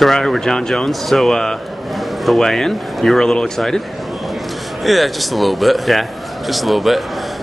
So we're out here with Jon Jones. So uh, the weigh-in, you were a little excited. Yeah, just a little bit. Yeah. Just a little bit.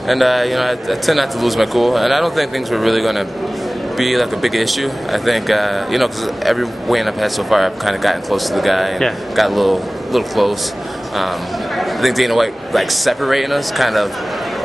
And uh, you know, I, I, tend not to lose my cool, and I don't think things were really going to be like a big issue. I think uh, you know, because every weigh-in I've had so far, I've kind of gotten close to the guy and yeah. got a little, little close. Um, I think Dana White like separating us kind of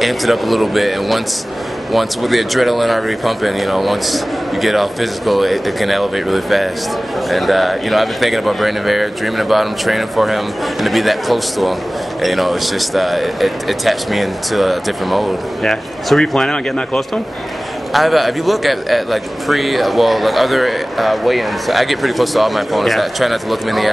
amped it up a little bit, and once once with the adrenaline already pumping, you know, once you get all physical, it, it can elevate really fast. And uh, you know, I've been thinking about Brandon Vera, dreaming about him, training for him, and to be that close to him. And, you know, it's just uh, it, it taps me into a different mode. Yeah. So were you planning on getting that close to him? I've, uh, if you look at, at like pre, uh, well, like other uh, weigh-ins, I get pretty close to all my opponents. Yeah. I try not to look them in the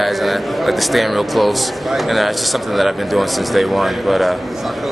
eyes and I like to stand real close. And uh, it's just something that I've been doing since day one. But uh,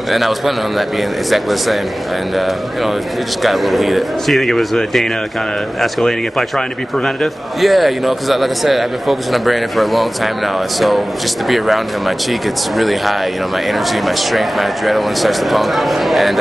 and I was planning on that being exactly the same. And uh, you know, it just got a little heated. So you think it was uh, Dana kind of escalating it by trying to be preventative? Yeah, you know, because like I said, I've been focusing on Brandon for a long time now, and so just to be around him, my cheek it's really high. You know, my energy, my strength, my adrenaline starts to pump, and.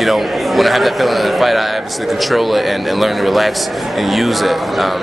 You know, when I have that feeling in the fight, I obviously control it and, and learn to relax and use it. Um,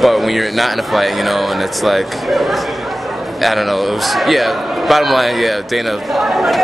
but when you're not in a fight, you know, and it's like, I don't know, it was, yeah, bottom line, yeah, Dana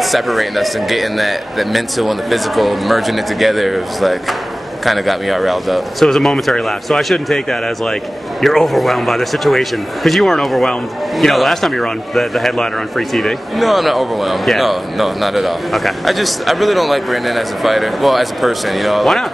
separating us and getting that, that mental and the physical, merging it together, it was like, kind of got me all riled up. So it was a momentary lapse. So I shouldn't take that as like you're overwhelmed by the situation because you weren't overwhelmed. You no. know, last time you were on the, the headliner on free TV. No, I'm not overwhelmed. Yeah. No, no, not at all. Okay. I just I really don't like Brandon as a fighter. Well, as a person, you know. Why not?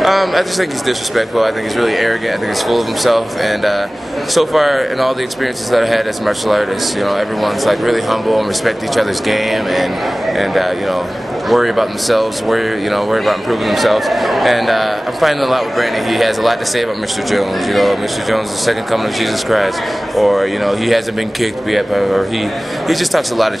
Um, I just think he's disrespectful. I think he's really arrogant. I think he's full of himself. And uh, so far, in all the experiences that I had as a martial artist, you know, everyone's like really humble and respect each other's game, and and uh, you know, worry about themselves, worry you know, worry about improving themselves. And uh, I'm finding a lot with Brandon. He has a lot to say about Mr. Jones. You know, Mr. Jones is the second coming of Jesus Christ, or you know, he hasn't been kicked yet, or he he just talks a lot of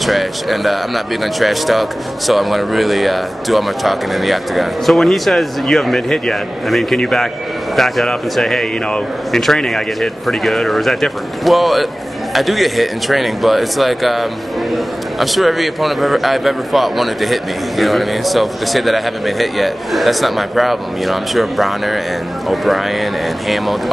trash. And uh, I'm not big on trash talk, so I'm going to really uh, do all my talking in the octagon. So when he says you haven't been hit yet, I mean, can you back back that up and say, hey, you know, in training I get hit pretty good, or is that different? Well, I do get hit in training, but it's like. Um, I'm sure every opponent I've ever, I've ever, fought wanted to hit me. You know what I mean? So to say that I haven't been hit yet, that's not my problem. You know, I'm sure Bonnar and O'Brien and Hamill,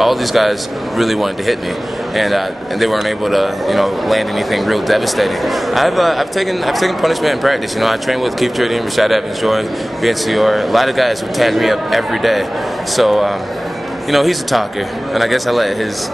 all these guys really wanted to hit me, and uh, and they weren't able to, you know, land anything real devastating. I've uh, I've taken I've taken punishment in practice. You know, I train with Keith Jardine, Rashad Evans, Joy, Vince Dior, a lot of guys who tag me up every day. So. Um, you know, he's a talker, and I guess I let his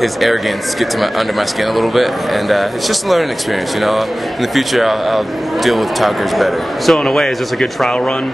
his arrogance get to my under my skin a little bit, and uh, it's just a learning experience. You know, in the future, I'll, I'll, deal with talkers better. So, in a way, is this a good trial run?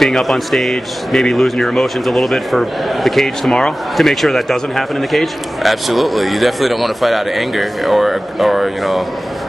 Being up on stage, maybe losing your emotions a little bit for the cage tomorrow, to make sure that doesn't happen in the cage. Absolutely, you definitely don't want to fight out of anger or or you know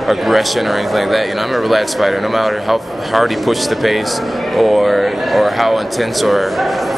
aggression or anything like that. You know, I'm a relaxed fighter. No matter how hard he pushes the pace or or how intense or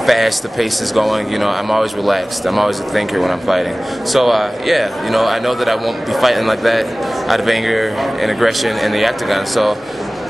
fast the pace is going, you know, I'm always relaxed. I'm always a thinker when I'm fighting. So uh, yeah, you know, I know that I won't be fighting like that out of anger and aggression in the octagon. So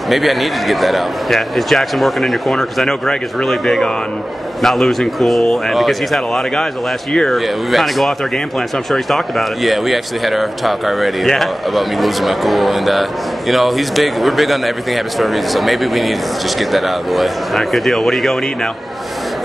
maybe I needed to get that out. Yeah, is Jackson working in your corner? Because I know Greg is really big on not losing cool, and oh, because yeah. he's had a lot of guys the last year yeah, kind of go off their game plan. So I'm sure he's talked about it. Yeah, we actually had our talk already yeah. about, about, me losing my cool, and uh, you know he's big. We're big on everything happens for a reason. So maybe we need to just get that out of the way. All right, good deal. What are you going to eat now?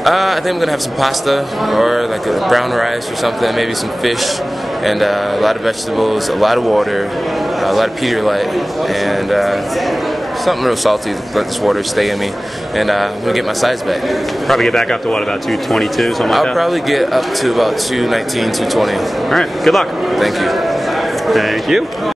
Uh, I think I'm gonna have some pasta or like a brown rice or something, maybe some fish, and uh, a lot of vegetables, a lot of water, a lot of Pedialyte, and uh, something real salty to let this water stay in me. And uh, I'm gonna get my size back. Probably get back up to what about 222, something like I'll that. I'll probably get up to about 219, 220. All right. Good luck. Thank you. Thank you.